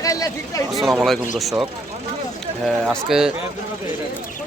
আসসালামু আলাইকুম, দর্শক। হ্যাঁ আজকে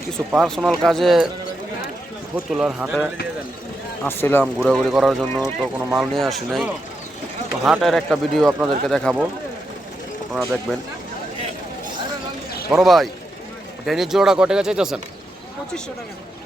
কিছু পার্সোনাল কাজে ফতুলার হাটে আসছিলাম ঘোরাঘুরি করার জন্য, তো কোনো মাল নিয়ে আসি নাই। তো হাটের একটা ভিডিও আপনাদেরকে দেখাবো। আপনারা দেখবেন। বড় ভাই, ডেনির জোড়া কত টাকা চাইতেছেন?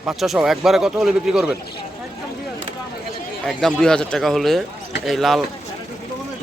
বাচ্চা সহ, একবারে কত হলে বিক্রি করবেন? একদম দুই হাজার টাকা হলে এই লাল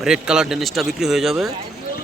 রেড কালার ডেনিসটা বিক্রি হয়ে যাবে।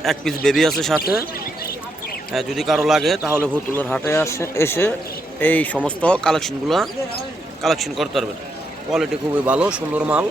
এক পিস বেবি আছে সাথে। হ্যাঁ যদি কারও লাগে, তাহলে ভুতুলোর হাটে আসে, এসে এই সমস্ত কালেকশনগুলো কালেকশন করতে পারবেন। কোয়ালিটি খুবই ভালো, সুন্দর মাল।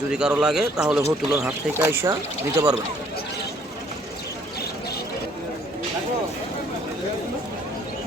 যদি কারও লাগে, তাহলে ভুতুলোর হাট থেকে আইসা নিতে পারবেন।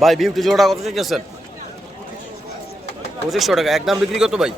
ভাই বিউটি জোড়া কত চাইছেন পঁচিশশো টাকা। একদম বিক্রি কত ভাই?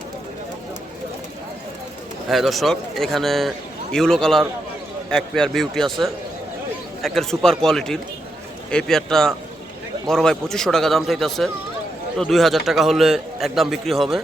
হ্যাঁ দর্শক, এখানে ইউলো কালার এক পেয়ার বিউটি আছে একের সুপার কোয়ালিটির এই পেয়ারটা বড় ভাই পঁচিশশো টাকা দাম চাইতেছে তো দুই হাজার টাকা হলে একদম বিক্রি হবে।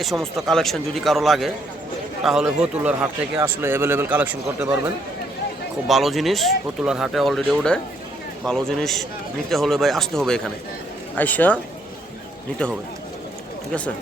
এই সমস্ত কালেকশন যদি কারও লাগে তাহলে হতুলার হাট থেকে আসলে অ্যাভেলেবেল কালেকশন করতে পারবেন। খুব ভালো জিনিস হতুলার হাটে অলরেডি ওঠে ভালো জিনিস নিতে হলে ভাই আসতে হবে এখানে। আইসা নিতে হবে ঠিক আছে?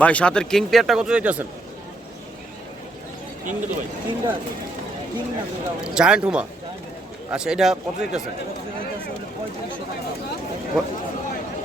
ভাই সাতের কিং পেয়ারটা কত চাইতেছেন? জায়ান্ট হুমা আচ্ছা এটা কত দিতেছেন?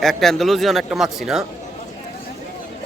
একটা অ্যান্ডালুজিয়ান, একটা মাক্সি, না?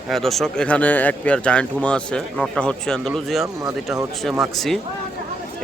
হ্যাঁ দর্শক, এখানে এক পেয়ার জায়ান্ট হুমা আছে। নটটা হচ্ছে অ্যান্ডালুজিয়ান মাদিটা হচ্ছে মাক্সি।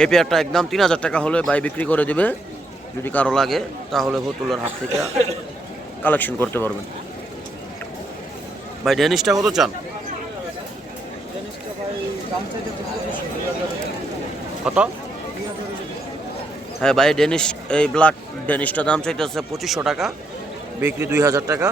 এই পেয়ারটা একদম তিন হাজার টাকা হলে বাই বিক্রি করে দেবে। যদি কারও লাগে, তাহলে হতুলার হাত থেকে কালেকশন করতে পারবেন। ভাই, ডেনিসটা কত চান? কত? হ্যাঁ ভাই ডেনিশ এই ব্ল্যাক ডেনিশটা দাম চাইতেছে পঁচিশশো টাকা, বিক্রি দুই হাজার টাকা।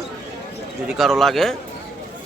যদি কারও লাগে,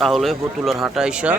তাহলে হতুলার হাটে আইসা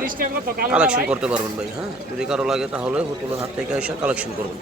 কালেকশন করতে পারবেন ভাই হ্যাঁ? যদি কারও লাগে, তাহলে হতুলার হাট থেকে আইসা কালেকশন করবেন।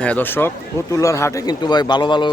হ্যাঁ দর্শক, হতুলার হাটে কিন্তু ভাই ভালো ভালো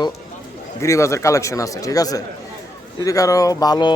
গিরিবাজের কালেকশন আছে, ঠিক আছে? যদি কারও ভালো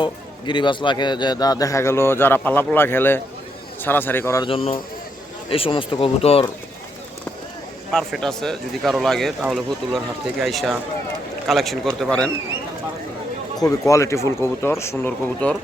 গিরিবাজ লাগে, যে দেখা গেল, যারা পাল্লাপোলা খেলে, ছাড়াছাড়ি করার জন্য এই সমস্ত কবুতর পারফেক্ট আছে যদি কারও লাগে তাহলে ফতুল্লার হাট থেকে আইসা কালেকশন করতে পারেন। খুবই কোয়ালিটিফুল কবুতর সুন্দর কবুতর।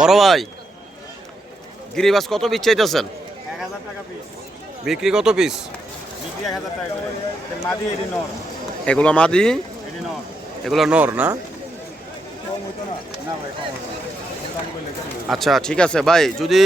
বড় ভাই গিরিবাস কত পিস চাইতেছেন? বিক্রি কত পিস? এগুলো মাদি? এগুলো নর না? ভাই আচ্ছা ঠিক আছে। ভাই, যদি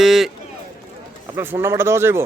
আপনার ফোন নাম্বারটা দেওয়া যাইব?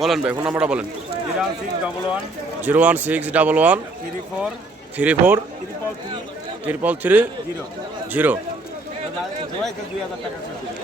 বলেন ভাই ফোন নাম্বারটা বলেন। Zero one six double one, three four, triple three, zero.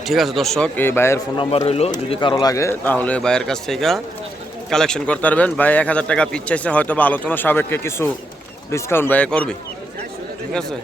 ঠিক আছে, দর্শক, এই ভাইয়ের ফোন নাম্বার রইল। যদি কারও লাগে, তাহলে ভাইয়ের কাছ থেকে কালেকশন করতে পারবেন। ভাই, এক হাজার টাকা পিচ চাইছে হয়তো বা আলোচনা সাপেক্ষে কিছু ডিসকাউন্ট ভাইয়ে করবে। ঠিক আছে?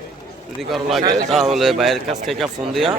যদি কারও লাগে, তাহলে ভাইয়ের কাছ থেকে ফোন দিয়া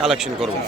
কালেকশন করবে।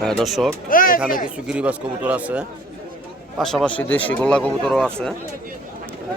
হ্যাঁ দর্শক, এখানে কিছু গিরিবাজ কবুতর আছে। পাশাপাশি দেশি গোল্লা কবুতরও আছে।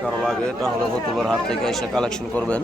কারও লাগে, তাহলে হতুলার হাত থেকে এসে কালেকশন করবেন।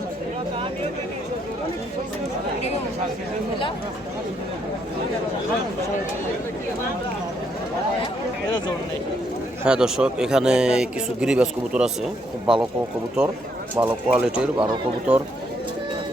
হ্যাঁ দর্শক, এখানে কিছু গিরিবাজ কবুতর আছে। খুব ভালো কবুতর, ভালো কোয়ালিটির, ভালো কবুতর,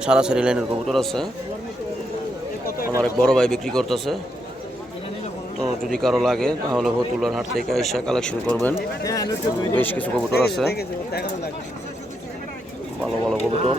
ছাড়াছাড়ি লাইনের কবুতর আছে। আমার এক বড় ভাই বিক্রি করতেছে। তো যদি কারও লাগে, তাহলে হতুলার হাট থেকে এসে কালেকশন করবেন। বেশ কিছু কবুতর আছে। ভালো ভালো কবুতর।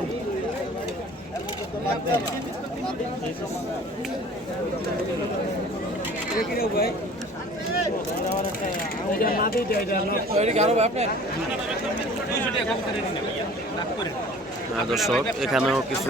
হ্যাঁ দর্শক, এখানেও কিছু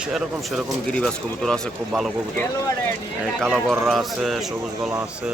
সেরকম সেরকম গিরিবাজ কবুতর আছে, খুব ভালো কবুতর। কালো গররা আছে, সবুজ গলা আছে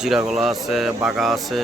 জিরা গলা আছে, বাঘা আছে।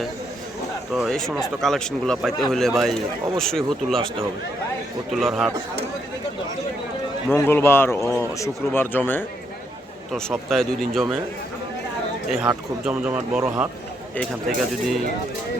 তো এই সমস্ত কালেকশনগুলো পাইতে হলে ভাই, অবশ্যই হতুল্লা আসতে হবে। হতুল্লার হাট মঙ্গলবার ও শুক্রবার জমে, তো সপ্তাহে দুই দিন জমে। এই হাট খুব জমজমাট, বড় হাট। এখান থেকে যদি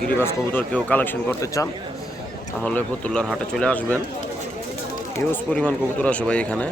গিরিবাস কবুতর কেউ কালেকশন করতে চান, তাহলে ফতুল্লার হাটে চলে আসবেন। হিউজ পরিমাণ কবুতর আসে ভাই এখানে।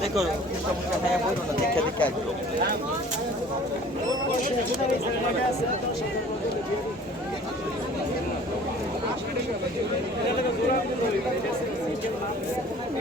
দেখো সমস্যা হ্যাঁ বলুন না দেখে দেখে আসব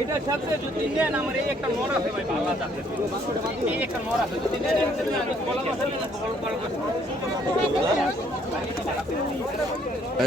এটার সাথে যদি নেন আমার এই একটা মর আছে ভাই ভালো আছে এই একটা মর যদি নেন আমি কলা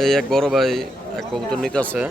এই এক বড় ভাই এক কবুতর নিতে আছে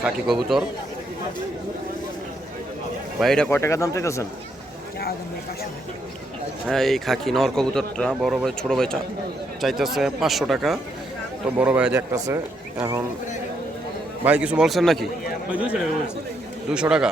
খাকি কবুতর। ভাই, এটা কয় টাকা দাম চাইতেছেন? হ্যাঁ এই খাকি নর কবুতরটা, বড় ভাই, ছোট ভাই চাইতেছে পাঁচশো টাকা। তো বড় ভাই দেখতেছে এখন ভাই, কিছু বলছেন নাকি? দুশো টাকা।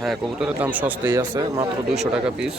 হ্যাঁ কবুতরের দাম সস্তেই আছে, মাত্র দুইশো টাকা পিস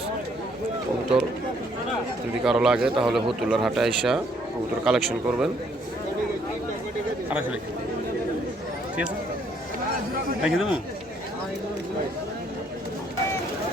কবুতর যদি কারও লাগে, তাহলে হতুল্লার হাটে আইসা কবুতর কালেকশন করবেন। ঠিক আছে?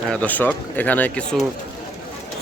হ্যাঁ দর্শক এখানে কিছু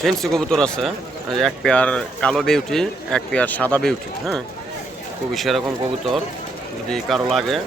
ফেন্সি কবুতর আছে। এক পেয়ার কালো বিউটি এক পেয়ার সাদা বিউটি হ্যাঁ? খুবই সেরকম কবুতর যদি কারও লাগে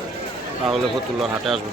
তাহলে ফতুল্লার হাটে আসবে।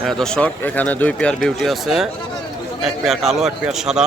হ্যাঁ দর্শক এখানে দুই পেয়ার বিউটি আছে এক পেয়ার কালো এক পেয়ার সাদা।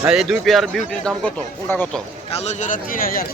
হ্যাঁ এই দুই পেয়ার বিউটির দাম কত? কোনটা কত? কালো জোড়া তিন হাজার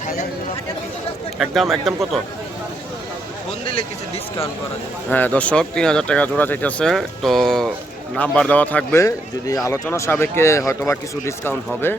একদম একদম কত? ফোন দিলে কিছু ডিসকাউন্ট করা যাবে হ্যাঁ দর্শক তিন হাজার টাকা জোড়া চাইতেছে। তো নাম্বার দেওয়া থাকবে। যদি আলোচনা সাবেকে হয়তো বা কিছু ডিসকাউন্ট হবে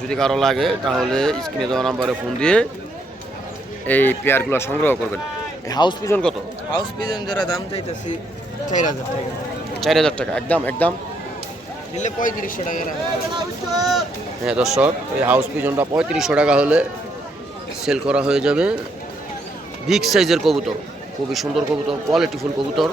যদি কারও লাগে তাহলে স্ক্রিনে দেওয়া নাম্বারে ফোন দিয়ে এই পেয়ারগুলো সংগ্রহ করবেন। হাউস পিজন কত? হাউস পিজন জোড়া দাম চাইতেছি চার হাজার টাকা। চার হাজার টাকা একদম একদম। নিলে পঁয়ত্রিশশো টাকা হ্যাঁ দর্শক এই হাউস পিজনটা পঁয়ত্রিশশো টাকা হলে সেল করা হয়ে যাবে। বিগ সাইজের কবুতর খুবই সুন্দর কবুতর কোয়ালিটিফুল কবুতর।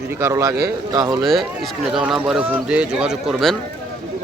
যদি কারও লাগে তাহলে স্ক্রিনে দেওয়া নাম্বারে ফোন দিয়ে যোগাযোগ করবেন।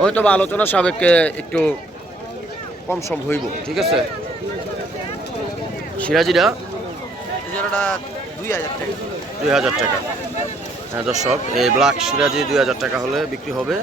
হয়তো বা আলোচনা সাবেককে একটু কম সম হইব ঠিক আছে? সিরাজিরা? দুই হাজার টাকা। দুই হাজার টাকা। হ্যাঁ দর্শক এই ব্ল্যাক সিরাজি দুই হাজার টাকা হলে বিক্রি হবে।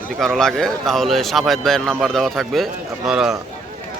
যদি কারও লাগে তাহলে সাফায়েত ভাইয়ের নাম্বার দেওয়া থাকবে। আপনারা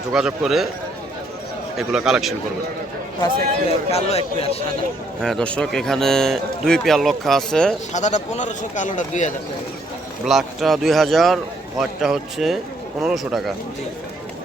যোগাযোগ করে এগুলো কালেকশন করবেন। কালো এক পেয়ার সাদা। হ্যাঁ দর্শক এখানে দুই পেয়ার লক্ষা আছে। সাদাটা পনেরোশো কালোটা দুই হাজার ব্ল্যাকটা দুই হাজার হোয়াইটটা হচ্ছে পনেরোশো টাকা।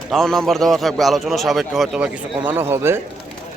তাও নাম্বার দেওয়া থাকবে আলোচনা সাবেককে হয়তো বা কিছু কমানো হবে।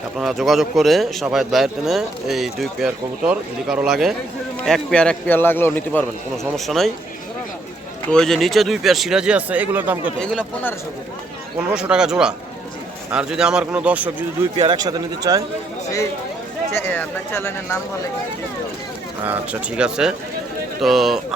আপনারা যোগাযোগ করে সাফায়েত ভাইয়ের তেনে এই দুই পেয়ার কবুতর যদি কারও লাগে এক পেয়ার এক পেয়ার লাগলেও নিতে পারবেন কোনো সমস্যা নাই। তো ওই যে নিচে দুই পেয়ার সিরাজি আছে এগুলোর দাম কত? এগুলো পনেরোশো পনেরোশো টাকা জোড়া। আর যদি আমার কোনো দর্শক যদি দুই পেয়ার একসাথে নিতে চায়? সেই আপনার চ্যানেলের নাম বলে আচ্ছা ঠিক আছে। তো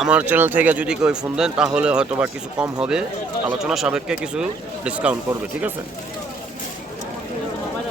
আমার চ্যানেল থেকে যদি কেউ ফোন দেন তাহলে হয়তো বা কিছু কম হবে। আলোচনা সাপেক্ষে কিছু ডিসকাউন্ট করবে ঠিক আছে?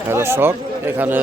হ্যাঁ দর্শক এখানে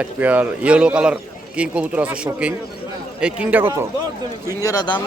এক পেয়ার ইয়েলো কালার কিং কবুতর আছে শোকিং এই কিংটা কত? তিন জোড়া দাম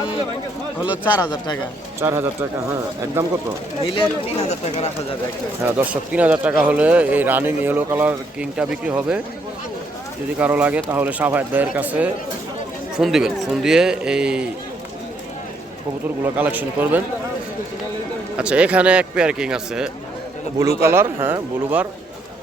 হলো চার হাজার টাকা। চার হাজার টাকা হ্যাঁ। একদম কত? নিলে তিন হাজার টাকা রাখা যাবে হ্যাঁ দর্শক তিন হাজার টাকা হলে এই রানিং ইয়েলো কালার কিংটা বিক্রি হবে। যদি কারও লাগে তাহলে সাফায়েত ভাইয়ের কাছে ফোন দিবেন। ফোন দিয়ে এই কবুতরগুলো কালেকশন করবেন। আচ্ছা এখানে এক পেয়ার কিং আছে। ব্লু কালার হ্যাঁ ব্লুবার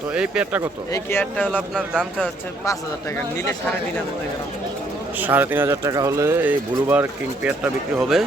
তো এই পেয়ারটা কত? এই কেয়ারটা হলো আপনার দামটা হচ্ছে পাঁচ হাজার টাকা। নিলে সাড়ে তিন হাজার টাকা। সাড়ে তিন হাজার টাকা হলে এই ব্লুবার কিং পেয়ারটা বিক্রি হবে।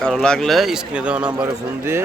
কারও লাগলে স্ক্রিনে দেওয়া নাম্বারে ফোন দিয়ে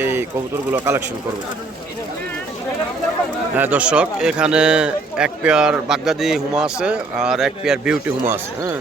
এই কবুতরগুলো কালেকশন করবে। হ্যাঁ দর্শক, এখানে এক পেয়ার বাগদাদি হুমা আছে আর এক পেয়ার বিউটি হুমা আছে হ্যাঁ।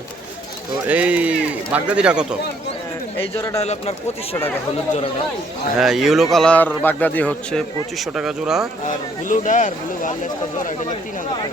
তো এই বাগদাদিটা কত? এই জোড়াটা হলো আপনার পঁচিশশো টাকা হলুদ জোড়াটা। হ্যাঁ ইয়েলো কালার বাগদাদি হচ্ছে পঁচিশশো টাকা জোড়া। আর ব্লুটা আর ব্লু জোড়া তিন টাকা।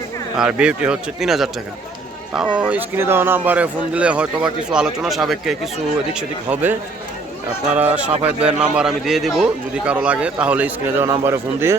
আর বিউটি হচ্ছে তিন হাজার টাকা। তাও স্ক্রিনে দেওয়া নাম্বারে ফোন দিলে হয়তো বা কিছু আলোচনা সাবেককে কিছু এদিক সেদিক হবে। আপনারা সাফায়েত ভাইয়ের নাম্বার আমি দিয়ে দিব যদি কারও লাগে তাহলে স্ক্রিনে দেওয়া নাম্বারে ফোন দিয়ে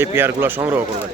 এই পেয়ারগুলো সংগ্রহ করবেন।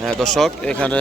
হ্যাঁ দর্শক এখানে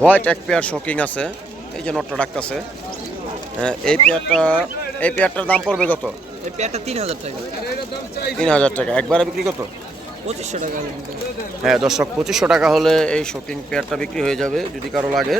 হোয়াইট এক পেয়ার শকিং আছে। এই যে নটটা ডাকতেছে। এই পেয়ারটা এই পেয়ারটার দাম পড়বে কত? এই পেয়ারটা তিন হাজার টাকা। তিন হাজার টাকা। একবারে বিক্রি কত? পঁচিশশো টাকা হ্যাঁ দর্শক পঁচিশশো টাকা হলে এই শপিং পেয়ারটা বিক্রি হয়ে যাবে। যদি কারও লাগে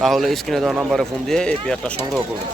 তাহলে স্ক্রিনে দেওয়া নাম্বারে ফোন দিয়ে এই পেয়ারটা সংগ্রহ করুন।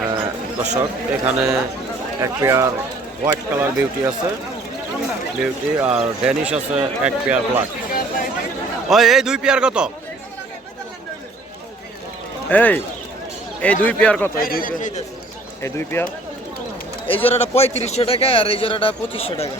হ্যাঁ, দর্শক এখানে এক পেয়ার হোয়াইট কালার বিউটি আছে। বিউটি আর ড্যানিশ আছে এক পেয়ার ব্ল্যাক ওই এই দুই পেয়ার কত? এই এই দুই পেয়ার কত? এই দুই পেয়ার এই দুই পেয়ার এই জোড়াটা পঁয়ত্রিশশো টাকা আর এই জোড়াটা পঁচিশশো টাকা।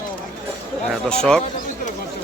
হ্যাঁ দর্শক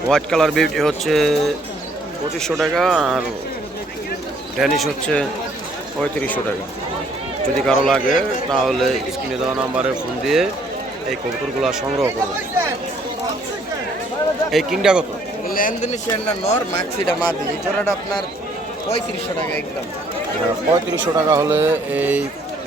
হোয়াইট কালার বিউটি হচ্ছে পঁচিশশো টাকা আর ড্যানিশ হচ্ছে পঁয়ত্রিশশো টাকা। যদি কারও লাগে তাহলে স্ক্রিনে দেওয়া নাম্বারে ফোন দিয়ে এই কবুতরগুলো সংগ্রহ করবে এই কিংটা কত? নর মাক্সিটা মাদি। এই জোড়াটা আপনার পঁয়ত্রিশশো টাকা একদম। পঁয়ত্রিশশো টাকা হলে এই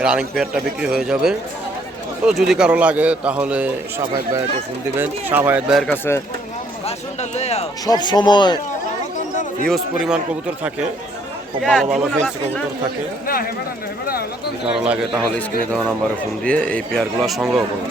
রানিং পেয়ারটা বিক্রি হয়ে যাবে। তো যদি কারও লাগে তাহলে সাফায়েত ভাইকে ফোন দিবেন। সাফায়েত ভাইয়ের কাছে সব সময় হিউজ পরিমাণ কবুতর থাকে। খুব ভালো ভালো ফেন্সি কবুতর থাকে। যদি কারও লাগে তাহলে স্ক্রিনে দেওয়া নাম্বারে ফোন দিয়ে এই পেয়ারগুলো সংগ্রহ করুন।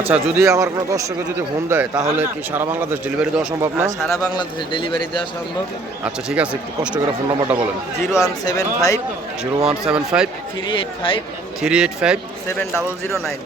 আচ্ছা যদি আমার কোনো দর্শকে যদি ফোন দেয় তাহলে কি সারা বাংলাদেশ ডেলিভারি দেওয়া সম্ভব না? সারা বাংলাদেশে ডেলিভারি দেওয়া সম্ভব। আচ্ছা ঠিক আছে একটু কষ্ট করে ফোন নাম্বারটা বলেন। Zero one seven five. Zero one seven five. Three eight five. Three eight five. Seven double zero nine.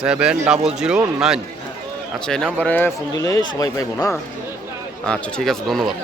Seven double zero nine. আচ্ছা এই নাম্বারে ফোন দিলে সবাই পাইবো না? আচ্ছা ঠিক আছে ধন্যবাদ।